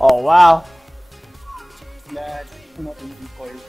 oh wow. That's not easy for you.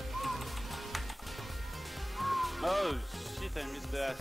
Oh shit, I missed that.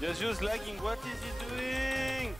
just lagging, what is he doing?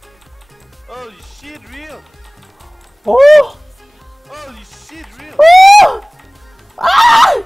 Holy shit, real! Oh! Holy shit, real! Oh! Ah!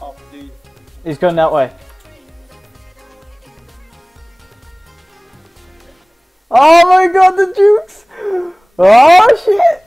Oh, dude. He's going that way. Oh my god, the jukes! Oh shit!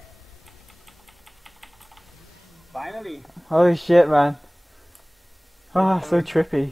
Finally. Holy shit, man. Oh, so trippy.